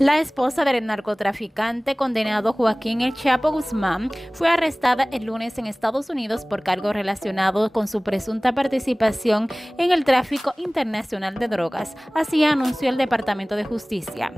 La esposa del narcotraficante condenado Joaquín El Chapo Guzmán fue arrestada el lunes en Estados Unidos por cargos relacionados con su presunta participación en el tráfico internacional de drogas, así anunció el Departamento de Justicia.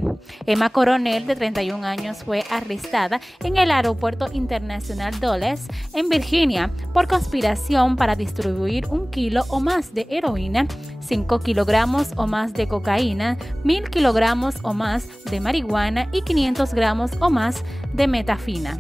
Emma Coronel, de 31 años, fue arrestada en el Aeropuerto Internacional Dulles, en Virginia, por conspiración para distribuir un kilo o más de heroína, 5 kilogramos o más de cocaína, 1000 kilogramos o más de marihuana y 500 gramos o más de metafina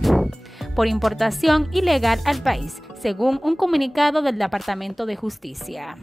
por importación ilegal al país, según un comunicado del Departamento de Justicia.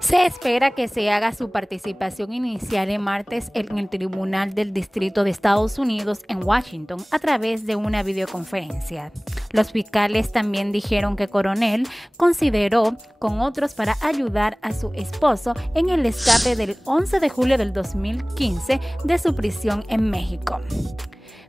Se espera que se haga su participación inicial el martes en el Tribunal del Distrito de Estados Unidos en Washington a través de una videoconferencia. Los fiscales también dijeron que Coronel consideró con otros para ayudar a su esposo en el escape del 11 de julio del 2015 de su prisión en México.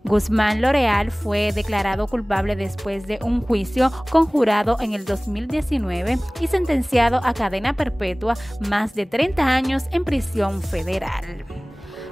Guzmán L'Oreal fue declarado culpable después de un juicio conjurado en el 2019 y sentenciado a cadena perpetua más de 30 años en prisión federal.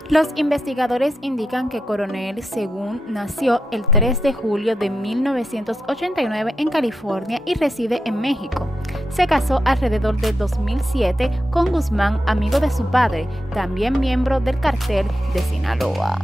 Los investigadores indican que Coronel Según nació el 3 de julio de 1989 en California y reside en México. Se casó alrededor de 2007 con Guzmán, amigo de su padre, también miembro del cartel de Sinaloa.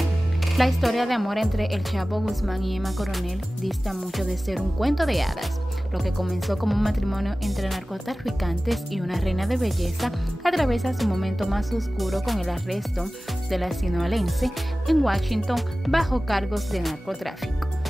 La historia de amor entre el Chapo Guzmán y Emma Coronel dista mucho de ser un cuento de hadas. Lo que comenzó como un matrimonio entre narcotraficantes y una reina de belleza atraviesa su momento más oscuro con el arresto de la sinoalense en Washington bajo cargos de narcotráfico.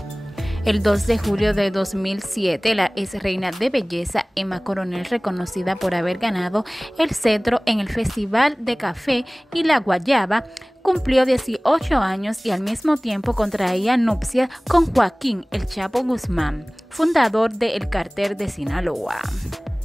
El 2 de julio de 2007, la ex reina de belleza Emma Coronel, reconocida por haber ganado el cetro en el Festival de Café y la Guayaba, cumplió 18 años y al mismo tiempo contraía nupcia con Joaquín El Chapo Guzmán, fundador de El Cartel de Sinaloa.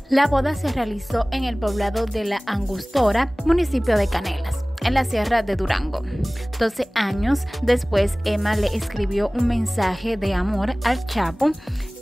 La boda se realizó en el poblado de La Angustora, municipio de Canelas en la Sierra de Durango. 12 años después, Emma le escribió un mensaje de amor al Chapo,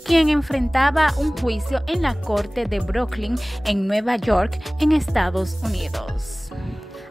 quien enfrentaba un juicio en la corte de Brooklyn, en Nueva York, en Estados Unidos.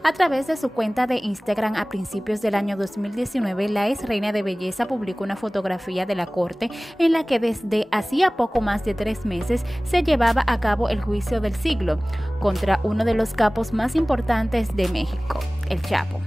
A través de su cuenta de Instagram a principios del año 2019, la ex reina de belleza publicó una fotografía de la corte en la que desde hacía poco más de tres meses se llevaba a cabo el juicio del siglo contra uno de los capos más importantes de México, el Chapo.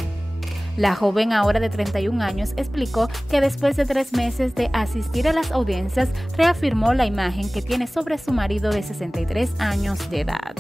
La joven, ahora de 31 años, explicó que después de tres meses de asistir a las audiencias, reafirmó la imagen que tiene sobre su marido de 63 años de edad.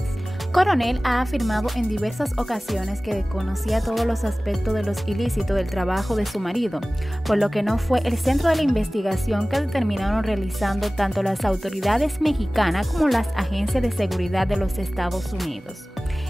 Coronel ha afirmado en diversas ocasiones que desconocía todos los aspectos de los ilícitos del trabajo de su marido, por lo que no fue el centro de la investigación que determinaron realizando tanto las autoridades mexicanas como las agencias de seguridad de los Estados Unidos.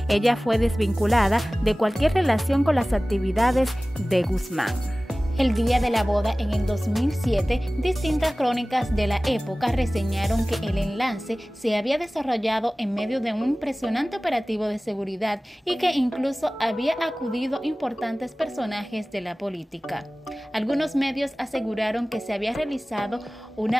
Ella fue desvinculada de cualquier relación con las actividades de Guzmán el día de la boda en el 2007, distintas crónicas de la época reseñaron que el enlace se había desarrollado en medio de un impresionante operativo de seguridad y que incluso había acudido importantes personajes de la política. Algunos medios aseguraron que se había realizado una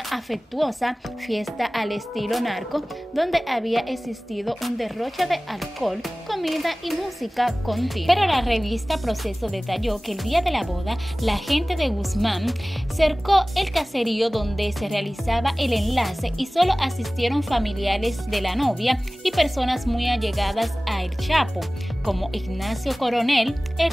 afectuosa fiesta al estilo narco, donde había existido un derroche de alcohol, comida y música continua. Pero la revista Proceso detalló que el día de la boda, la de Guzmán cercó el caserío donde se realizaba el enlace y solo asistieron familiares de la novia y personas muy allegadas a El Chapo, como Ignacio Coronel, el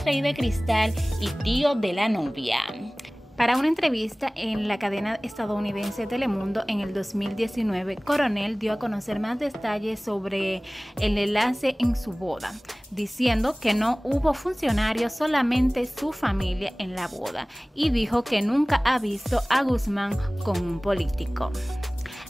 rey de cristal y tío de la novia. Para una entrevista en la cadena estadounidense Telemundo en el 2019, Coronel dio a conocer más detalles sobre el enlace en su boda, diciendo que no hubo funcionarios, solamente su familia en la boda, y dijo que nunca ha visto a Guzmán con un político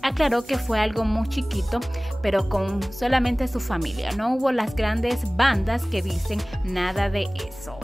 aclaró que fue algo muy chiquito, pero con solamente su familia. No hubo las grandes bandas que dicen nada de eso.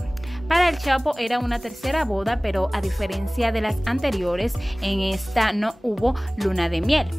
Para el Chapo era una tercera boda, pero a diferencia de las anteriores, en esta no hubo luna de miel.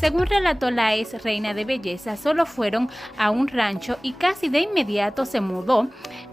Según relató la ex reina de belleza, solo fueron a un rancho y casi de inmediato se mudó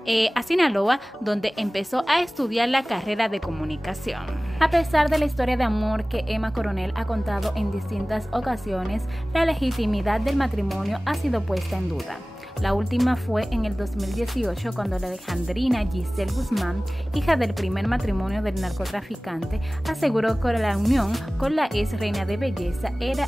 eh, a Sinaloa, donde empezó a estudiar la carrera de comunicación. A pesar de la historia de amor que Emma Coronel ha contado en distintas ocasiones, la legitimidad del matrimonio ha sido puesta en duda. La última fue en el 2018 cuando la Alejandrina Giselle Guzmán, hija del primer matrimonio del narcotraficante, aseguró que la unión con la ex reina de belleza era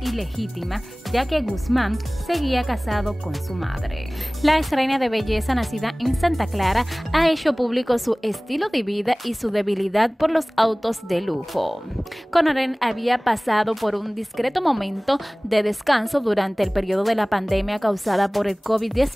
ilegítima, ya que Guzmán seguía casado con su madre. La ex reina de belleza nacida en Santa Clara ha hecho público su estilo de vida y su debilidad por los autos de lujo. Coronel había pasado por un discreto momento de descanso durante el periodo de la pandemia causada por el COVID-19.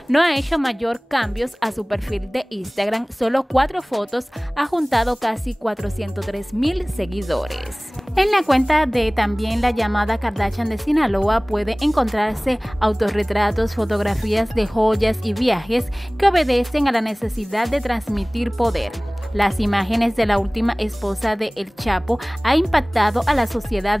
No ha hecho mayor cambios a su perfil de Instagram, solo cuatro fotos, ha juntado casi 403 mil seguidores. En la cuenta de también la llamada Kardashian de Sinaloa puede encontrarse autorretratos, fotografías de joyas y viajes que obedecen a la necesidad de transmitir poder. Las imágenes de la última esposa de El Chapo ha impactado a la sociedad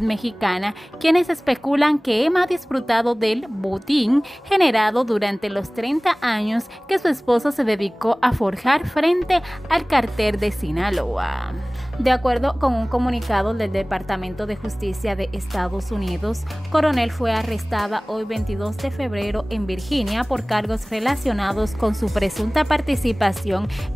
mexicana, quienes especulan que Emma ha disfrutado del botín generado durante los 30 años que su esposo se dedicó a forjar frente al cartel de Sinaloa. De acuerdo con un comunicado del Departamento de Justicia de Estados Unidos, Coronel fue arrestada hoy 22 de febrero en Virginia por cargos relacionados con su presunta participación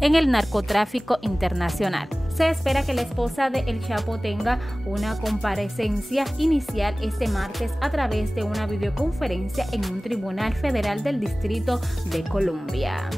en el narcotráfico internacional. Se espera que la esposa de El Chapo tenga una comparecencia inicial este martes a través de una videoconferencia en un tribunal federal del Distrito de Columbia.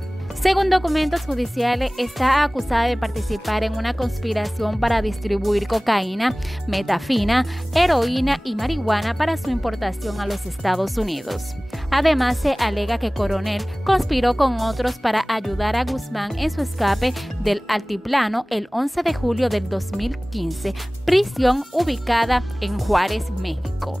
Según documentos judiciales, está acusada de participar en una conspiración para distribuir cocaína, metafina, heroína y marihuana para su importación a los Estados Unidos. Además, se alega que Coronel conspiró con otros para ayudar a Guzmán en su escape del altiplano el 11 de julio del 2015, prisión ubicada en Juárez, México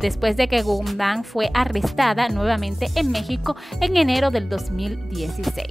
después de que Guzmán fue arrestada nuevamente en México en enero del 2016.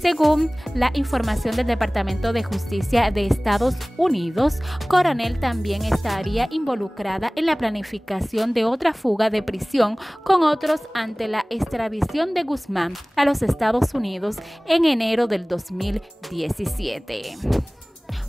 Según la información del Departamento de Justicia de Estados Unidos, Coronel también estaría involucrada en la planificación de otra fuga de prisión con otros ante la extradición de Guzmán a los Estados Unidos en enero del 2017.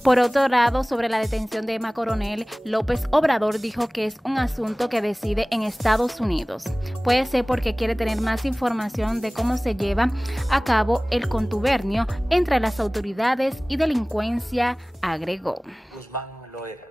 Por otro lado, sobre la detención de Emma Coronel, López Obrador dijo que es un asunto que decide en Estados Unidos. Puede ser porque quiere tener más información de cómo se lleva a cabo el contubernio entre las autoridades y delincuencia, agregó. Guzmán lo era.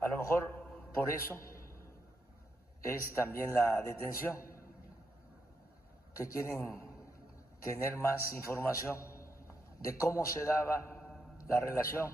A lo mejor por eso es también la detención, que quieren tener más información de cómo se daba la relación,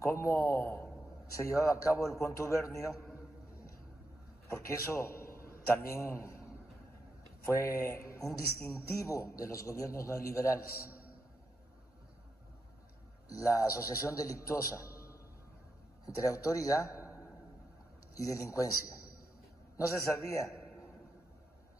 cómo se llevaba a cabo el contubernio, porque eso también fue un distintivo de los gobiernos neoliberales, la asociación delictuosa entre autoridad y delincuencia. No se sabía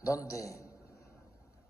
dónde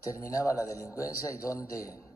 terminaba la delincuencia y dónde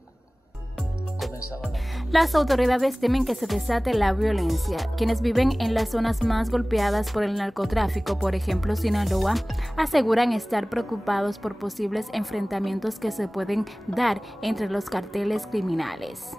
las autoridades temen que se desate la violencia. Quienes viven en las zonas más golpeadas por el narcotráfico, por ejemplo Sinaloa, aseguran estar preocupados por posibles enfrentamientos que se pueden dar entre los carteles criminales.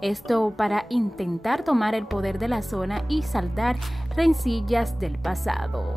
Esto para intentar tomar el poder de la zona y saldar rencillas del pasado.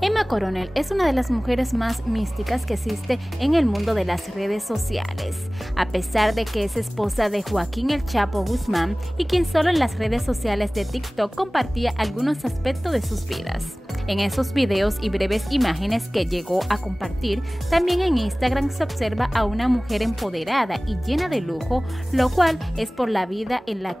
Emma Coronel es una de las mujeres más místicas que existe en el mundo de las redes sociales, a pesar de que es esposa de Joaquín El Chapo Guzmán y quien solo en las redes sociales de TikTok compartía algunos aspectos de sus vidas. En esos videos y breves imágenes que llegó a compartir, también en Instagram se observa a una mujer empoderada y llena de lujo, lo cual es por la vida en la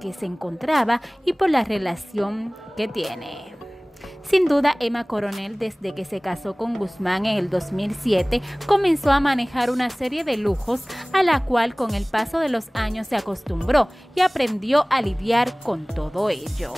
que se encontraba y por la relación que tiene. Sin duda, Emma Coronel, desde que se casó con Guzmán en el 2007, comenzó a manejar una serie de lujos a la cual con el paso de los años se acostumbró y aprendió a lidiar con todo ello.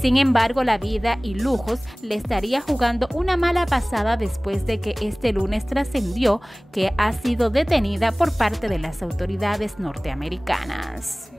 Sin embargo, la vida y lujos le estaría jugando una mala pasada después de que este lunes trascendió que ha sido detenida por parte de las autoridades norteamericanas.